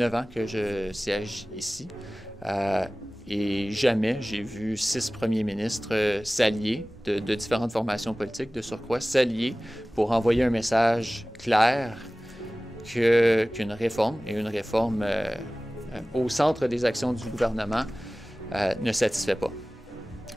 9 ans que je siège ici. Euh, et jamais j'ai vu six premiers ministres s'allier de, différentes formations politiques, de surcroît, s'allier pour envoyer un message clair qu'une réforme, et une réforme euh, au centre des actions du gouvernement, ne satisfait pas.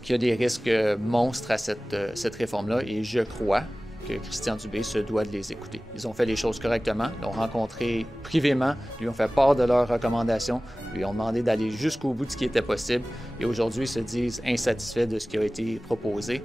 Qu'il y a des risques monstres à cette, réforme-là, et je crois que Christian Dubé se doit de les écouter. Ils ont fait les choses correctement, l'ont rencontré privément, lui ont fait part de leurs recommandations, lui ont demandé d'aller jusqu'au bout de ce qui était possible et aujourd'hui se disent insatisfaits de ce qui a été proposé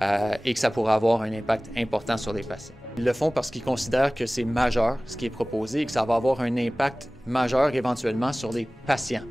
euh, et que ça pourra avoir un impact important sur les patients. Ils le font parce qu'ils considèrent que c'est majeur ce qui est proposé et que ça va avoir un impact majeur éventuellement sur les patients.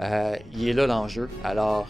Euh, il est là l'enjeu. Alors,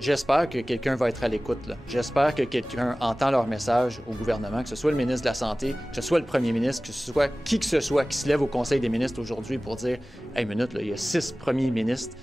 J'espère que quelqu'un va être à l'écoute. J'espère que quelqu'un entend leur message au gouvernement, que ce soit le ministre de la Santé, que ce soit le premier ministre, que ce soit qui que ce soit qui se lève au Conseil des ministres aujourd'hui pour dire Hey, minute, là, il y a six premiers ministres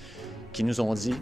qui nous ont dit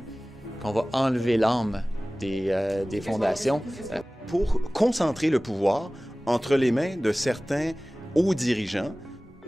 qu'on va enlever l'âme des, euh, des fondations. Euh, pour concentrer le pouvoir entre les mains de certains hauts dirigeants,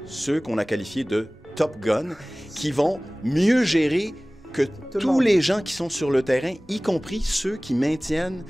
ceux qu'on a qualifiés de Top Gun, qui vont mieux gérer que tous les gens qui sont sur le terrain, y compris ceux qui maintiennent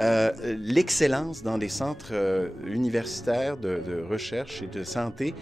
euh, l'excellence dans les centres euh, universitaires de, recherche et de santé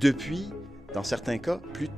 depuis, dans certains cas, plus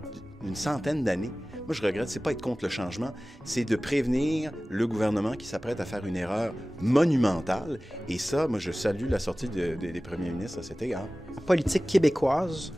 d'une centaine d'années. Moi, je regrette, c'est pas être contre le changement, c'est de prévenir le gouvernement qui s'apprête à faire une erreur monumentale. Et ça, moi, je salue la sortie des premiers ministres à cet égard. En politique québécoise,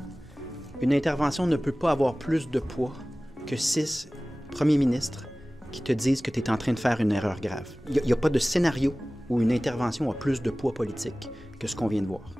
une intervention ne peut pas avoir plus de poids que six premier ministre qui te disent que tu es en train de faire une erreur grave. Il n'y a, pas de scénario où une intervention a plus de poids politique que ce qu'on vient de voir.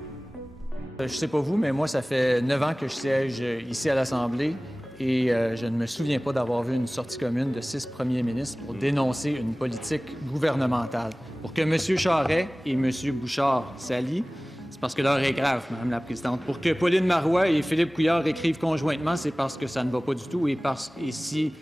Euh, je sais pas vous, mais moi, ça fait neuf ans que je siège ici à l'Assemblée et euh, je ne me souviens pas d'avoir vu une sortie commune de six premiers ministres pour dénoncer une politique gouvernementale. Pour que M. Charret et M. Bouchard s'allient, c'est parce que l'heure est grave, Madame la Présidente. Pour que Pauline Marois et Philippe Couillard écrivent conjointement, c'est parce que ça ne va pas du tout et parce et si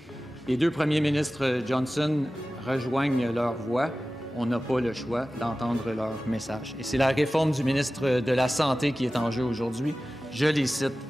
les deux premiers ministres Johnson rejoignent leur voix, on n'a pas le choix d'entendre leur message. Et c'est la réforme du ministre de la Santé qui est en jeu aujourd'hui. Je les cite.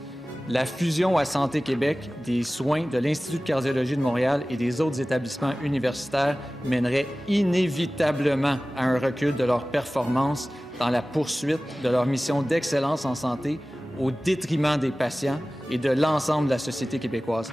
La fusion à Santé Québec des soins de l'Institut de cardiologie de Montréal et des autres établissements universitaires mènerait inévitablement à un recul de leur performance dans la poursuite de leur mission d'excellence en santé au détriment des patients et de l'ensemble de la société québécoise.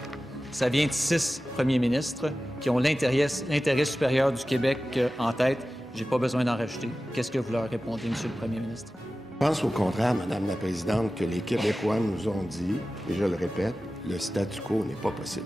Ça vient de six premiers ministres qui ont l'intérêt supérieur du Québec euh, en tête. J'ai pas besoin d'en rajouter. Qu'est-ce que vous leur répondez, Monsieur le Premier ministre? Je pense au contraire, Madame la Présidente, que les Québécois nous ont dit, et je le répète, le statu quo n'est pas possible.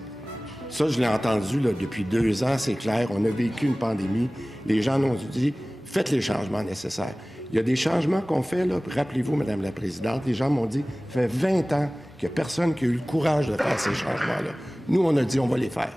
Ça, je l'ai entendu depuis deux ans, c'est clair. On a vécu une pandémie. Les gens nous ont dit, faites les changements nécessaires. Il y a des changements qu'on fait, là. Rappelez-vous, Madame la Présidente, les gens m'ont dit, fait 20 ans qu'il n'y a personne qui a eu le courage de faire ces changements-là. Nous, on a dit on va les faire.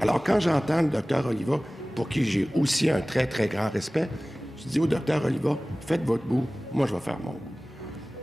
Alors, quand j'entends le docteur Oliva, pour qui j'ai aussi un très, très grand respect, je dis au docteur Oliva, faites votre bout, moi, je vais faire mon bout.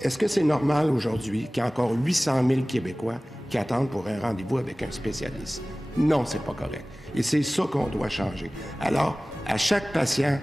Est-ce que c'est normal aujourd'hui qu'il y ait encore 800 000 Québécois qui attendent pour un rendez-vous avec un spécialiste? Non, c'est pas correct. Et c'est ça qu'on doit changer. Alors, à chaque patient,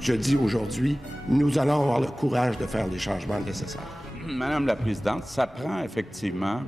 je dis aujourd'hui, nous allons avoir le courage de faire les changements nécessaires. Madame la Présidente, ça prend effectivement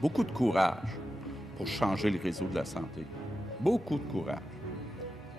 beaucoup de courage pour changer le réseau de la santé. Beaucoup de courage.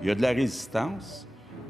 Il y a de la résistance.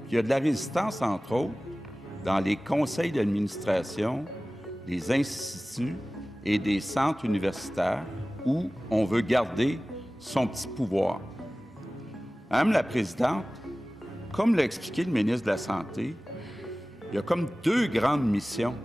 Il y a de la résistance, entre autres, dans les conseils d'administration des instituts et des centres universitaires où on veut garder son petit pouvoir. Madame la Présidente, comme l'a expliqué le ministre de la Santé, il y a comme deux grandes missions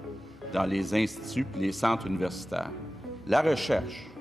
dans les instituts et les centres universitaires. La recherche,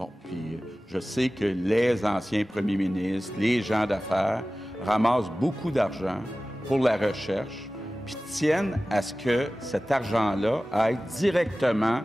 Bon, puis je sais que les anciens premiers ministres, les gens d'affaires ramassent beaucoup d'argent pour la recherche, puis tiennent à ce que cet argent-là aille directement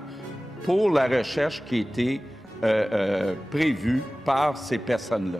pour la recherche qui a été euh, euh, prévue par ces personnes-là.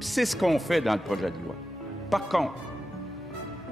C'est ce qu'on fait dans le projet de loi. Par contre,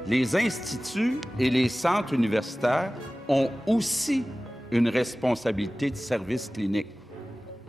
les instituts et les centres universitaires ont aussi une responsabilité de service clinique.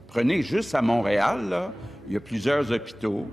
Prenez juste à Montréal, il y a plusieurs hôpitaux.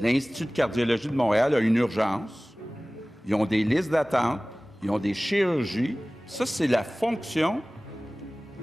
L'Institut de cardiologie de Montréal a une urgence. Ils ont des listes d'attente, ils ont des chirurgies. Ça, c'est la fonction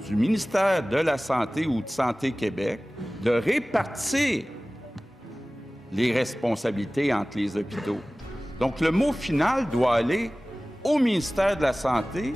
du ministère de la Santé ou de Santé Québec de répartir les responsabilités entre les hôpitaux. Donc, le mot final doit aller au ministère de la Santé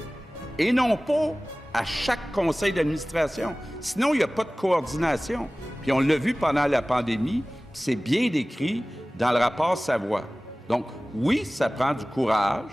et non pas à chaque conseil d'administration. Sinon, il n'y a pas de coordination. Puis on l'a vu pendant la pandémie, c'est bien décrit dans le rapport Savoie. Donc, oui, ça prend du courage.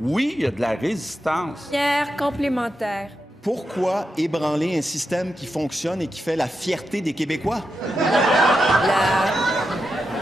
Oui, il y a de la résistance. Pierre complémentaire. Pourquoi ébranler un système qui fonctionne et qui fait la fierté des Québécois? La...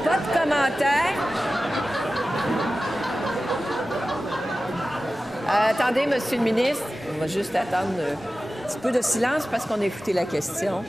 Pas de commentaire. Euh, attendez, Monsieur le ministre. On va juste attendre un petit peu de silence parce qu'on a écouté la question.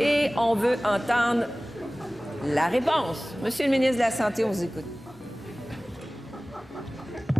Et on veut entendre la réponse. Monsieur le ministre de la Santé, on vous écoute.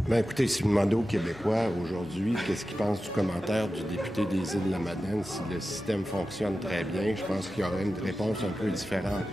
Bien, écoutez, si vous demandez aux Québécois aujourd'hui qu'est-ce qu'ils pensent du commentaire du député des îles de la Madeleine, si le système fonctionne très bien, je pense qu'il y aurait une réponse un peu différente.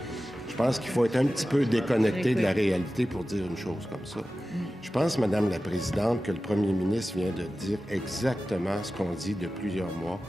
Je pense qu'il faut être un petit peu déconnecté de la réalité pour dire une chose comme ça. Je pense, Madame la Présidente, que le Premier ministre vient de dire exactement ce qu'on dit de plusieurs mois.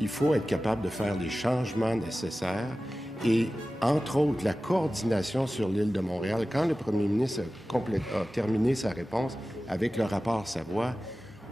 Il faut être capable de faire les changements nécessaires et, entre autres, la coordination sur l'île de Montréal. Quand le Premier ministre a, a terminé sa réponse avec le rapport Savoie,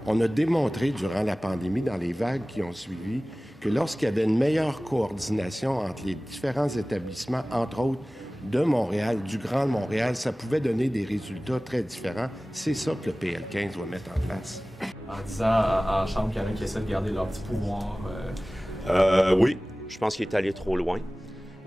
on a démontré durant la pandémie, dans les vagues qui ont suivi, que lorsqu'il y avait une meilleure coordination entre les différents établissements, entre autres de Montréal, du Grand Montréal, ça pouvait donner des résultats très différents. C'est ça que le PL15 doit mettre en place. En disant en, en chambre qu'il y en a qui essaient de garder leur petit pouvoir. Euh... Euh, oui, je pense qu'il est allé trop loin.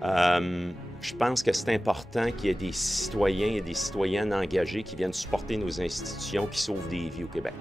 Euh, je pense que c'est important qu'il y ait des citoyens et des citoyennes engagés qui viennent supporter nos institutions qui sauvent des vies au Québec.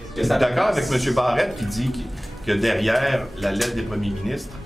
Est-ce que tu es d'accord avec M. Barrette qui dit que derrière la lettre des premiers ministres,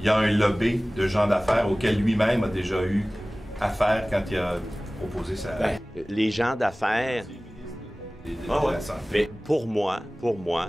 il y a un lobby de gens d'affaires auquel lui-même a déjà eu affaire quand il a proposé sa... Ben, les gens d'affaires... Ah ouais. Pour moi, pour moi,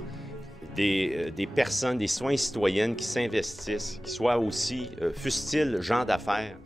des, euh, des, personnes, des soins citoyennes qui s'investissent, qui soient aussi, euh, fustiles gens d'affaires,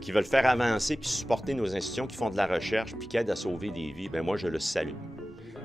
qui veulent faire avancer puis supporter nos institutions, qui font de la recherche puis qui aident à sauver des vies, bien moi, je le salue.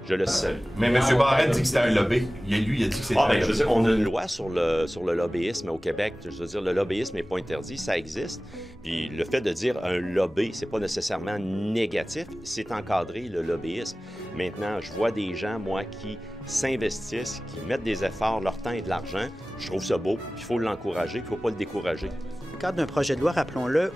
Je le salue. Mais M. Barrette dit que c'était un lobby. Il, lui, il a dit que c'était ah, un ben, lobby. Je veux dire, on a une loi sur le, sur le lobbyisme au Québec. Je veux dire, le lobbyisme n'est pas interdit, ça existe. Puis le fait de dire un lobby, c'est pas nécessairement négatif, c'est encadré, le lobbyisme. Maintenant, je vois des gens, moi, qui s'investissent, qui mettent des efforts, leur temps et de l'argent. Je trouve ça beau. Il faut l'encourager, il ne faut pas le décourager. Dans le cadre d'un projet de loi, rappelons-le,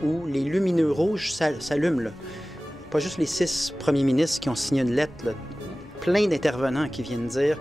où les lumineux rouges s'allument, là. Pas juste les six premiers ministres qui ont signé une lettre, là, plein d'intervenants qui viennent dire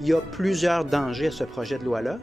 il y a plusieurs dangers à ce projet de loi-là.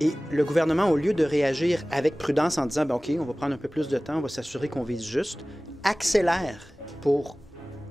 Et le gouvernement, au lieu de réagir avec prudence en disant ben, OK, on va prendre un peu plus de temps, on va s'assurer qu'on vise juste, accélère pour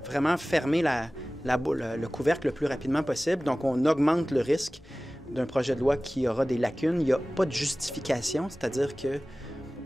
vraiment fermer le, le couvercle le plus rapidement possible. Donc, on augmente le risque d'un projet de loi qui aura des lacunes. Il n'y a pas de justification, c'est-à-dire que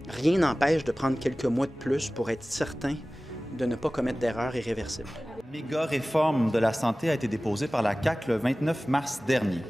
rien n'empêche de prendre quelques mois de plus pour être certain de ne pas commettre d'erreurs irréversibles. Méga réforme de la santé a été déposée par la CAQ le 29 mars dernier.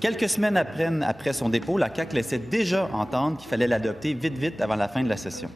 Quelques semaines après, son dépôt, la CAQ laissait déjà entendre qu'il fallait l'adopter vite, vite avant la fin de la session.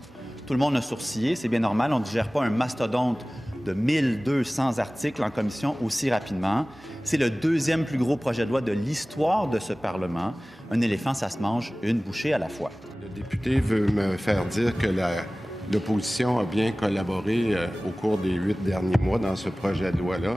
Tout le monde a sourcillé, c'est bien normal, on ne digère pas un mastodonte de 1200 articles en commission aussi rapidement. C'est le deuxième plus gros projet de loi de l'histoire de ce Parlement. Un éléphant, ça se mange une bouchée à la fois. Le député veut me faire dire que la, l'opposition a bien collaboré euh, au cours des huit derniers mois dans ce projet de loi-là.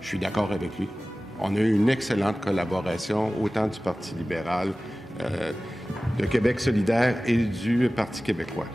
Je suis d'accord avec lui. On a eu une excellente collaboration, autant du Parti libéral, euh, de Québec solidaire et du Parti québécois.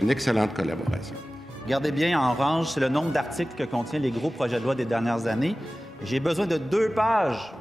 Une excellente collaboration. Regardez bien, en orange, c'est le nombre d'articles que contient les gros projets de loi des dernières années. J'ai besoin de deux pages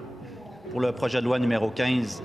pour le projet de loi numéro 15.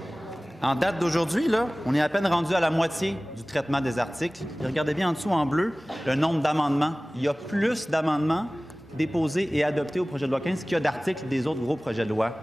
En date d'aujourd'hui, on est à peine rendu à la moitié du traitement des articles. Regardez bien en dessous, en bleu, le nombre d'amendements. Il y a plus d'amendements déposés et adoptés au projet de loi 15 qu'il y a d'articles des autres gros projets de loi.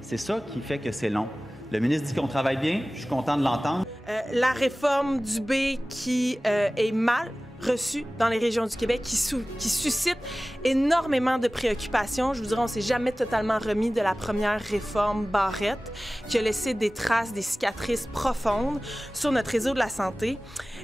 C'est ça qui fait que c'est long. Le ministre dit qu'on travaille bien. Je suis content de l'entendre. Euh, la réforme du B qui euh, est mal reçus dans les régions du Québec qui, suscitent énormément de préoccupations. Je vous dirais, on s'est jamais totalement remis de la première réforme Barrette qui a laissé des traces, des cicatrices profondes sur notre réseau de la santé.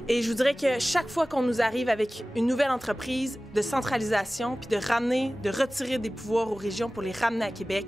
Et je vous dirais que chaque fois qu'on nous arrive avec une nouvelle entreprise de centralisation, puis de ramener, de retirer des pouvoirs aux régions pour les ramener à Québec,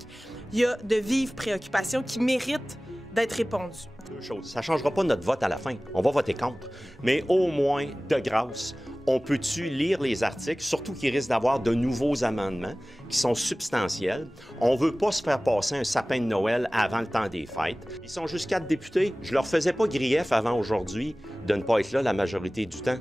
il y a de vives préoccupations qui méritent d'être répondues. Deux choses. Ça ne changera pas notre vote à la fin. On va voter contre. Mais au moins, de grâce, on peut-tu lire les articles, surtout qu'il risque d'avoir de nouveaux amendements qui sont substantiels. On ne veut pas se faire passer un sapin de Noël avant le temps des fêtes. Ils sont juste quatre députés. Je leur faisais pas grief avant aujourd'hui de ne pas être là la majorité du temps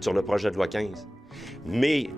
sur le projet de loi 15. Mais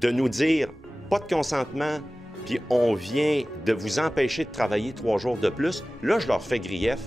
de nous dire pas de consentement, puis on vient de vous empêcher de travailler trois jours de plus, là, je leur fais grief.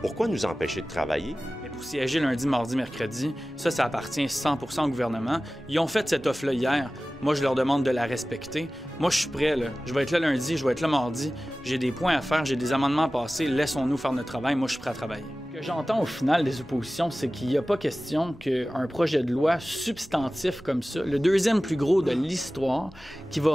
Pourquoi nous empêcher de travailler? Mais pour siéger lundi, mardi, mercredi, ça, ça appartient 100 au gouvernement. Ils ont fait cette offre-là hier. Moi, je leur demande de la respecter. Moi, je suis prêt. Là. Je vais être là lundi, je vais être là mardi. J'ai des points à faire, j'ai des amendements à passer. Laissons-nous faire notre travail. Moi, je suis prêt à travailler. Ce que j'entends au final des oppositions, c'est qu'il n'y a pas question qu'un projet de loi substantif comme ça, le deuxième plus gros de l'histoire, qui va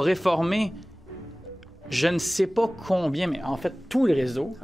réformer je ne sais pas combien, mais en fait, tout le réseau,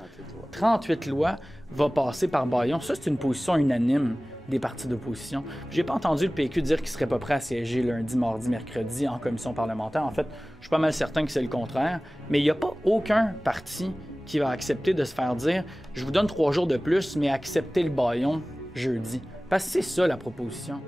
38 lois, va passer par Bayon. Ça, c'est une position unanime des partis d'opposition. J'ai pas entendu le PQ dire qu'il serait pas prêt à siéger lundi, mardi, mercredi en commission parlementaire. En fait, je suis pas mal certain que c'est le contraire. Mais il n'y a pas aucun parti qui va accepter de se faire dire je vous donne trois jours de plus, mais acceptez le baillon jeudi. Parce que c'est ça la proposition.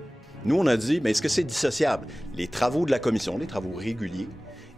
Nous, on a dit, mais est-ce que c'est dissociable? Les travaux de la commission, les travaux réguliers,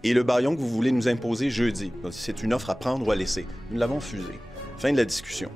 et le baillon que vous voulez nous imposer jeudi. C'est une offre à prendre ou à laisser. Nous l'avons fusé. Fin de la discussion.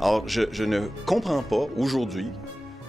Alors, je, ne comprends pas aujourd'hui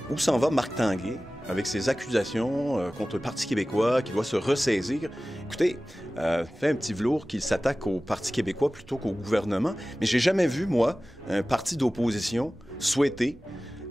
où s'en va Marc Tanguay avec ses accusations euh, contre le Parti québécois, qui doit se ressaisir. Écoutez, euh, fait un petit velours qu'il s'attaque au Parti québécois plutôt qu'au gouvernement, mais j'ai jamais vu, moi, un parti d'opposition souhaiter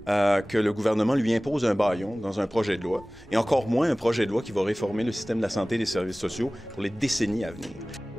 euh, que le gouvernement lui impose un baillon dans un projet de loi, et encore moins un projet de loi qui va réformer le système de la santé et des services sociaux pour les décennies à venir.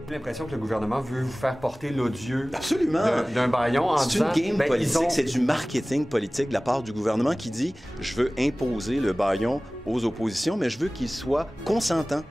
J'ai l'impression que le gouvernement veut vous faire porter l'odieux Absolument. d'un baillon en C'est une game ben, politique, c'est du marketing politique de la part du gouvernement qui dit je veux imposer le baillon aux oppositions, mais je veux qu'il soit consentant.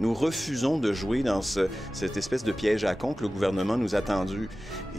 Nous refusons de jouer dans cette espèce de piège à con que le gouvernement nous a tendu.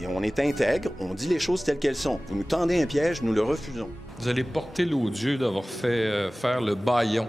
Et on est intègre, on dit les choses telles qu'elles sont. Vous nous tendez un piège, nous le refusons. Vous allez porter l'odieux d'avoir fait euh, faire le baillon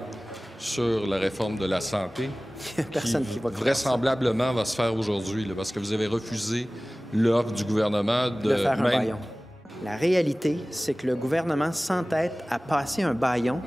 sur la réforme de la santé. Personne qui, va vraisemblablement va se faire aujourd'hui, parce que vous avez refusé l'offre du gouvernement de, faire un baillon. La réalité, c'est que le gouvernement s'entête à passer un baillon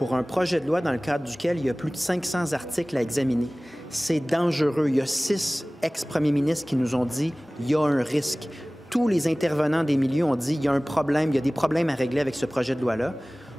pour un projet de loi dans le cadre duquel il y a plus de 500 articles à examiner. C'est dangereux. Il y a six ex-premiers ministres qui nous ont dit il y a un risque. Tous les intervenants des milieux ont dit il y a un problème, il y a des problèmes à régler avec ce projet de loi-là.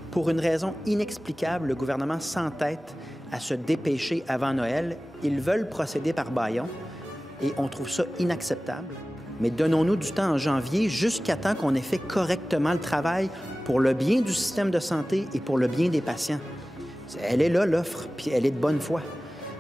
Pour une raison inexplicable, le gouvernement s'entête à se dépêcher avant Noël. Ils veulent procéder par baillon et on trouve ça inacceptable. Mais donnons-nous du temps en janvier jusqu'à temps qu'on ait fait correctement le travail pour le bien du système de santé et pour le bien des patients. Elle est là, l'offre, puis elle est de bonne foi.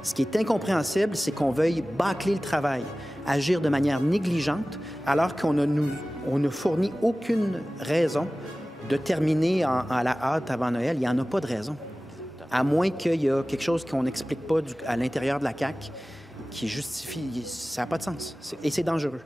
Ce qui est incompréhensible, c'est qu'on veuille bâcler le travail, agir de manière négligente, alors qu'on ne, fournit aucune raison de terminer à la hâte avant Noël. Il n'y en a pas de raison. À moins qu'il y ait quelque chose qu'on n'explique pas à l'intérieur de la CAQ qui justifie. Ça n'a pas de sens. Et c'est dangereux.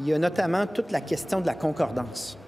Il y a notamment toute la question de la concordance.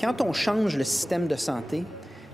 Quand on change le système de santé,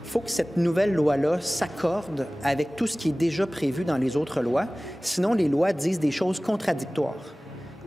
il faut que cette nouvelle loi-là s'accorde avec tout ce qui est déjà prévu dans les autres lois. Sinon, les lois disent des choses contradictoires.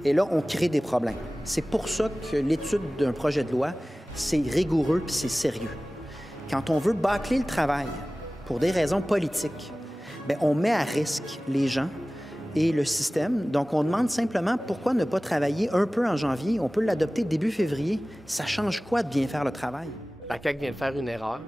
Et là, on crée des problèmes. C'est pour ça que l'étude d'un projet de loi, c'est rigoureux puis c'est sérieux. Quand on veut bâcler le travail pour des raisons politiques, bien, on met à risque les gens et le système. Donc, on demande simplement pourquoi ne pas travailler un peu en janvier. On peut l'adopter début février. Ça change quoi de bien faire le travail? La CAQ vient de faire une erreur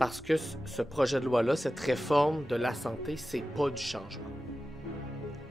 parce que ce projet de loi-là, cette réforme de la santé, c'est pas du changement.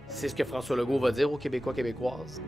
C'est ce que François Legault va dire aux Québécois québécoises,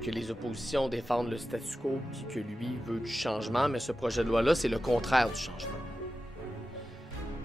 que les oppositions défendent le statu quo puis que lui veut du changement, mais ce projet de loi-là, c'est le contraire du changement.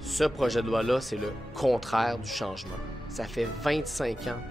Ce projet de loi-là, c'est le contraire du changement. Ça fait 25 ans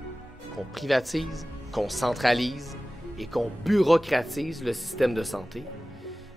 qu'on privatise, qu'on centralise et qu'on bureaucratise le système de santé.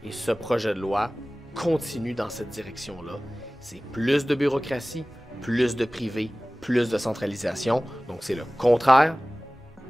Et ce projet de loi, continue dans cette direction-là. C'est plus de bureaucratie, plus de privé, plus de centralisation. Donc c'est le contraire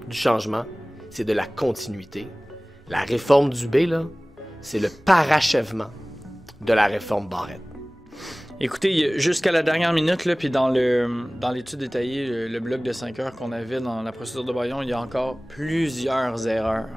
du changement, c'est de la continuité. La réforme du B, c'est le parachèvement de la réforme Barrette. Écoutez, jusqu'à la dernière minute, là, puis dans le dans l'étude détaillée, le, bloc de 5 heures qu'on avait dans la procédure de Bayon, il y a encore plusieurs erreurs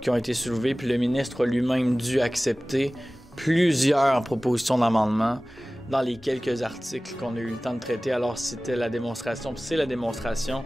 qui ont été soulevées, puis le ministre a lui-même dû accepter plusieurs propositions d'amendement dans les quelques articles qu'on a eu le temps de traiter. Alors, c'était la démonstration, puis c'est la démonstration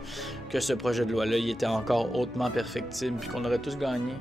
que ce projet de loi-là, il était encore hautement perfectible, puis qu'on aurait tous gagné,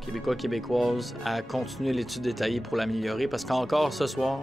Québécois, Québécoises, à continuer l'étude détaillée pour l'améliorer, parce qu'encore ce soir,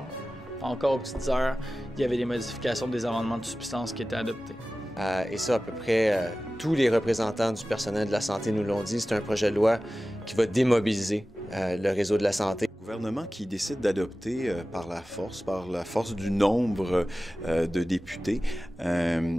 encore aux petites heures, il y avait des modifications des amendements de substance qui étaient adoptés. Euh, et ça, à peu près euh, tous les représentants du personnel de la santé nous l'ont dit, c'est un projet de loi qui va démobiliser euh, le réseau de la santé. Gouvernement qui décide d'adopter euh, par la force, par la force du nombre euh, de députés, euh,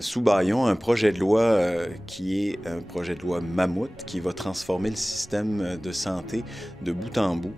sous Bayon, un projet de loi qui est un projet de loi mammouth qui va transformer le système de santé de bout en bout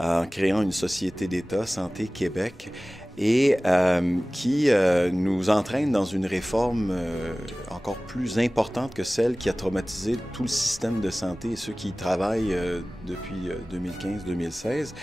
en créant une société d'État, Santé Québec, et euh, qui euh, nous entraîne dans une réforme euh, encore plus importante que celle qui a traumatisé tout le système de santé et ceux qui y travaillent depuis euh, 2015-2016,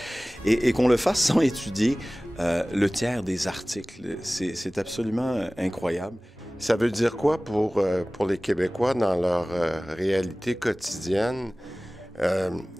et, et qu'on le fasse sans étudier le tiers des articles. C'est absolument incroyable. Ça veut dire quoi pour, pour les Québécois dans leur réalité quotidienne?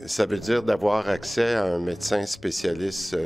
Ça veut dire d'avoir accès à un médecin spécialiste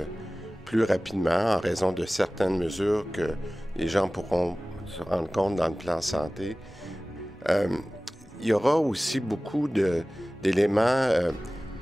plus rapidement en raison de certaines mesures que les gens pourront se rendre compte dans le plan santé. Euh, il y aura aussi beaucoup d'éléments euh,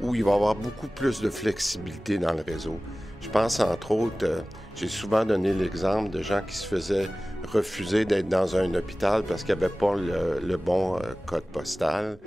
où il va y avoir beaucoup plus de flexibilité dans le réseau. Je pense entre autres, euh, j'ai souvent donné l'exemple de gens qui se faisaient refuser d'être dans un hôpital parce qu'il n'y avait pas le, le bon code postal.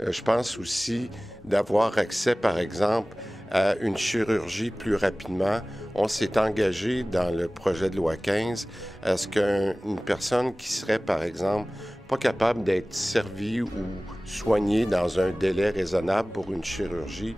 Je pense aussi d'avoir accès, par exemple, à une chirurgie plus rapidement. On s'est engagé dans le projet de loi 15 à ce qu'une personne qui serait, par exemple, pas capable d'être servie ou soignée dans un délai raisonnable pour une chirurgie,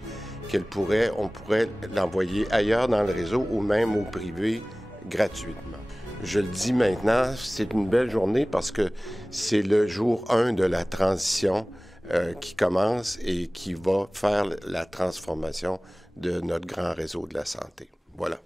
qu'elle pourrait, on pourrait l'envoyer ailleurs dans le réseau ou même au privé gratuitement. Je le dis maintenant, c'est une belle journée parce que c'est le jour 1 de la transition euh, qui commence et qui va faire la transformation de notre grand réseau de la santé. Voilà.